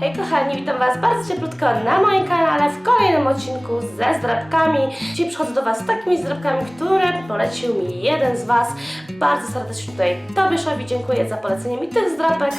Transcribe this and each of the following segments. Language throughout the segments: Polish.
Hej kochani, witam Was bardzo cieplutko na moim kanale w kolejnym odcinku ze zdrabkami. Dzisiaj przychodzę do Was z takimi zdrabkami, które polecił mi jeden z Was. Bardzo serdecznie tutaj Tobiaszowi dziękuję za polecenie mi tych zdrabek.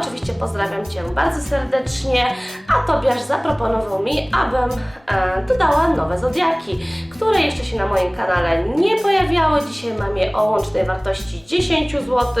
Oczywiście pozdrawiam Cię bardzo serdecznie, a Tobiasz zaproponował mi, abym e, dodała nowe zodiaki, które jeszcze się na moim kanale nie pojawiały. Dzisiaj mam je o łącznej wartości 10 zł.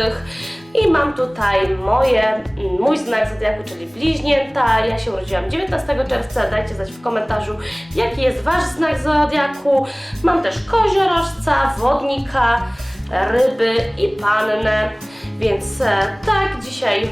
I mam tutaj moje, mm, mój znak zodiaku, czyli bliźnięta. Ja się urodziłam 19 czerwca. Dajcie znać w komentarzu, jaki jest Wasz znak zodiaku. Mam też koziorożca, wodnika, ryby i pannę. Więc e, tak, dzisiaj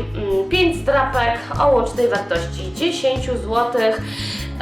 5 zdrapek o łącznej wartości 10 zł.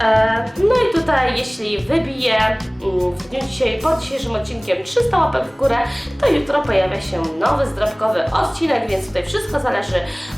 E, No i tutaj, jeśli wybiję mm, w dniu dzisiaj, pod dzisiejszym odcinkiem 300 łapek w górę, to jutro pojawia się nowy zdrabkowy odcinek, więc tutaj wszystko zależy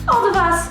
od Was.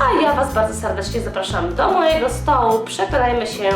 A ja Was bardzo serdecznie zapraszam do mojego stołu. Przekonajmy się,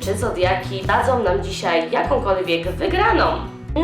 czy zodiaki dadzą nam dzisiaj jakąkolwiek wygraną.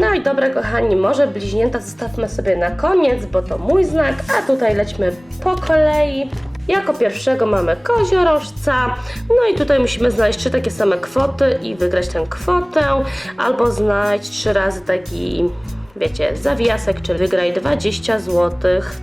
No i dobra kochani, może bliźnięta zostawmy sobie na koniec, bo to mój znak, a tutaj lećmy po kolei. Jako pierwszego mamy koziorożca, no i tutaj musimy znaleźć trzy takie same kwoty i wygrać tę kwotę, albo znaleźć trzy razy taki, wiecie, zawiasek, czyli wygraj 20 złotych.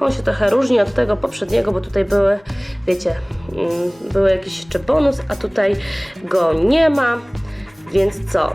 On się trochę różni od tego poprzedniego, bo tutaj były, wiecie, mm, były jakiś jeszcze bonus, a tutaj go nie ma. Więc co?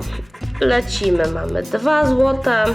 Lecimy. Mamy 2 złote.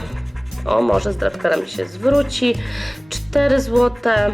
O, może zdrabka nam się zwróci. 4 złote.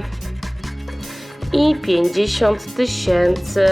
I 50 tysięcy.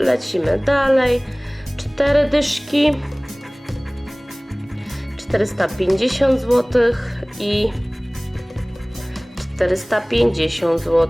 Lecimy dalej. 4 dyszki. 450 zł i 450 zł,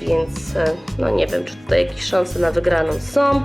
więc e, no nie wiem, czy tutaj jakieś szanse na wygraną są.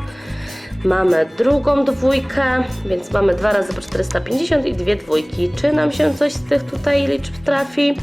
Mamy drugą dwójkę, więc mamy dwa razy po 450 i dwie dwójki. Czy nam się coś z tych tutaj liczb trafi?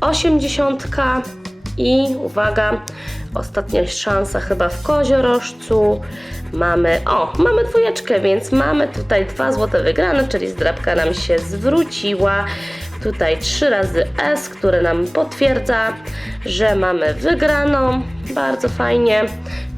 80 i uwaga, ostatnia szansa chyba w koziorożcu. Mamy, o, mamy dwójeczkę, więc mamy tutaj dwa złote wygrane, czyli zdrabka nam się zwróciła. Tutaj trzy razy S, które nam potwierdza, że mamy wygraną. Bardzo fajnie.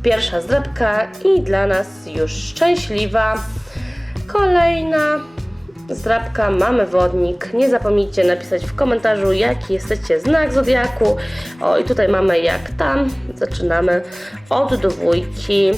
Pierwsza zdrabka i dla nas już szczęśliwa. Kolejna zdrabka, mamy wodnik. Nie zapomnijcie napisać w komentarzu, jaki jesteście znak zodiaku. O, i tutaj mamy jak tam. Zaczynamy od dwójki.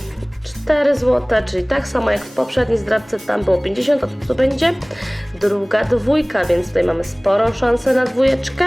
4 zł, czyli tak samo jak w poprzedniej zdrabce, tam było 50, a tu będzie druga dwójka, więc tutaj mamy sporą szansę na dwójeczkę.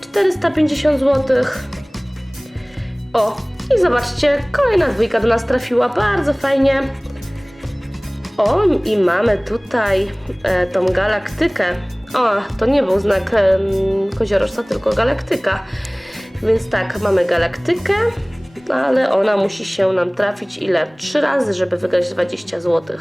450 zł. O, i zobaczcie, kolejna dwójka do nas trafiła, bardzo fajnie. O, i mamy tutaj e, tą galaktykę. O, to nie był znak e, koziorożca, tylko galaktyka. Więc tak, mamy galaktykę, ale ona musi się nam trafić ile? Trzy razy, żeby wygrać 20 zł.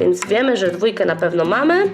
Więc wiemy, że dwójkę na pewno mamy.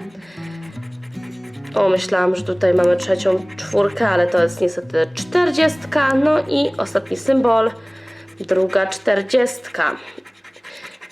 O, myślałam, że tutaj mamy trzecią czwórkę, ale to jest niestety czterdziestka. No i ostatni symbol, druga czterdziestka.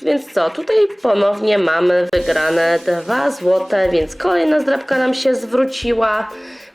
Więc co, tutaj ponownie mamy wygrane 2 złote, więc kolejna zdrabka nam się zwróciła.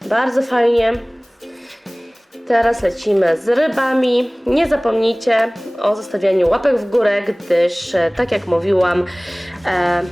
Bardzo fajnie. Teraz lecimy z rybami. Nie zapomnijcie o zostawianiu łapek w górę, gdyż, e, tak jak mówiłam, e,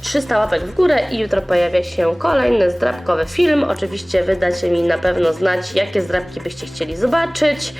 300 łapek w górę i jutro pojawia się kolejny zdrabkowy film. Oczywiście wydacie mi na pewno znać, jakie zdrabki byście chcieli zobaczyć.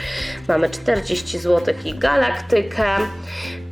Mamy 40 zł i galaktykę.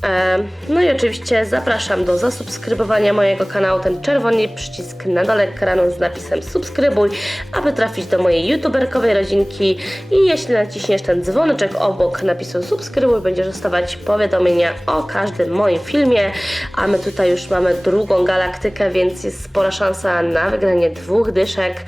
E, No i oczywiście zapraszam do zasubskrybowania mojego kanału. Ten czerwony przycisk na dole ekranu z napisem subskrybuj, aby trafić do mojej youtuberkowej rodzinki. I jeśli naciśniesz ten dzwoneczek obok napisu subskrybuj, będziesz dostawać powiadomienia o każdym moim filmie. A my tutaj już mamy drugą galaktykę, więc jest spora szansa na wygranie dwóch dyszek.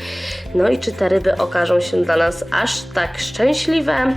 No i czy te ryby okażą się dla nas aż tak szczęśliwe?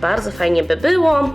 Bardzo fajnie by było.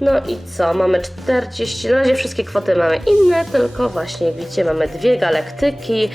No i co? Mamy 40. Na razie wszystkie kwoty mamy inne, tylko właśnie jak widzicie mamy dwie galaktyki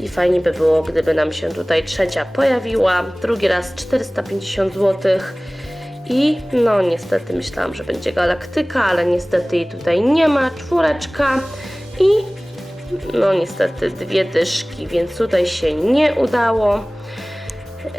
i fajnie by było, gdyby nam się tutaj trzecia pojawiła. Drugi raz 450 zł. I no niestety myślałam, że będzie galaktyka, ale niestety jej tutaj nie ma. Czwóreczka i no niestety dwie dyszki, więc tutaj się nie udało.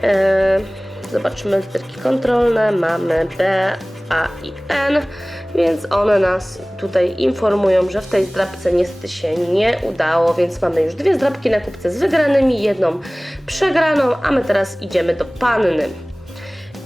Eee, zobaczymy kontrolne. Mamy B, A i N, więc one nas tutaj informują, że w tej zdrabce niestety się nie udało, więc mamy już dwie zdrabki na kupce z wygranymi, jedną przegraną, a my teraz idziemy do panny.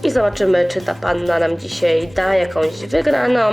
I zobaczymy, czy ta panna nam dzisiaj da jakąś wygraną.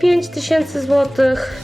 5000 złotych.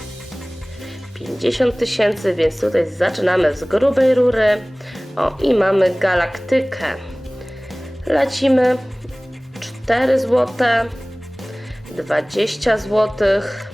50 tysięcy, więc tutaj zaczynamy z grubej rury. O, i mamy galaktykę. Lecimy 4 złote, 20 złotych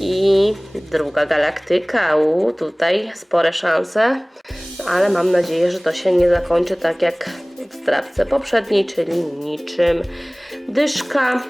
i druga galaktyka. U, tutaj spore szanse, ale mam nadzieję, że to się nie zakończy tak jak w zdrabce poprzedniej, czyli niczym. Dyszka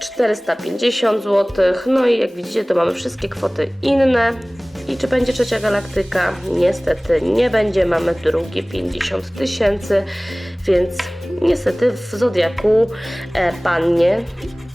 450 zł. No i jak widzicie, to mamy wszystkie kwoty inne. I czy będzie trzecia galaktyka? Niestety nie będzie. Mamy drugie 50 tysięcy, więc niestety w Zodiaku e, pannie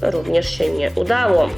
również się nie udało.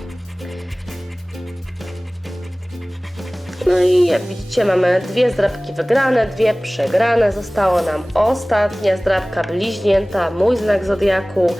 No i jak widzicie mamy dwie zdrabki wygrane, dwie przegrane. Została nam ostatnia zdrabka bliźnięta, mój znak Zodiaku.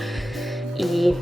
I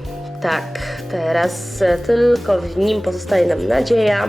tak, teraz e, tylko w nim pozostaje nam nadzieja,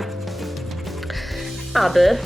aby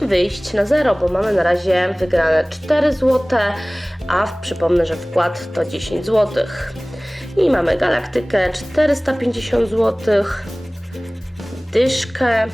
wyjść na zero, bo mamy na razie wygrane 4 zł, a przypomnę, że wkład to 10 zł. I mamy galaktykę 450 zł, dyszkę,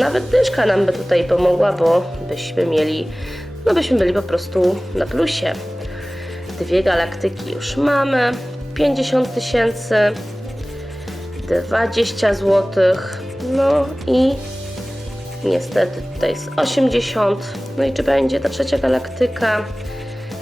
nawet dyszka nam by tutaj pomogła, bo byśmy mieli, no byśmy byli po prostu na plusie. Dwie galaktyki już mamy, 50 tysięcy, 20 zł, no i niestety tutaj jest 80. No i czy będzie ta trzecia galaktyka?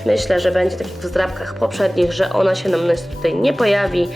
Myślę, że będzie tak jak w zdrabkach poprzednich, że ona się nam tutaj nie pojawi,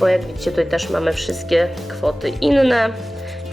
bo jak widzicie tutaj też mamy wszystkie kwoty inne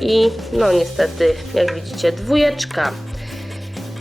i no niestety jak widzicie dwójeczka.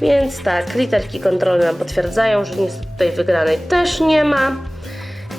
Więc tak, literki kontrolne nam potwierdzają, że niestety tutaj wygranej też nie ma.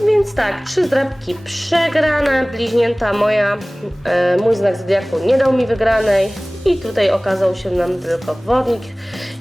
Więc tak, trzy zdrabki przegrane, bliźnięta moja, e, mój znak zodiaku nie dał mi wygranej i tutaj okazał się nam tylko wodnik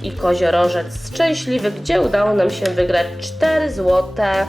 i koziorożec szczęśliwy, gdzie udało nam się wygrać 4 złote.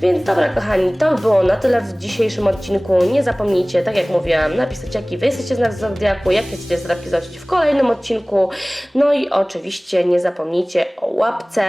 Więc dobra kochani, to by było na tyle w dzisiejszym odcinku. Nie zapomnijcie, tak jak mówiłam, napisać jaki wy jesteście znak zodiaku, chcecie zdrabki zobaczyć w kolejnym odcinku. No i oczywiście nie zapomnijcie o łapce,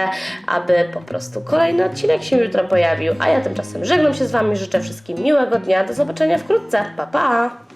aby po prostu kolejny odcinek się jutro pojawił. A ja tymczasem żegnam się z Wami, życzę wszystkim miłego dnia, do zobaczenia wkrótce. Pa pa!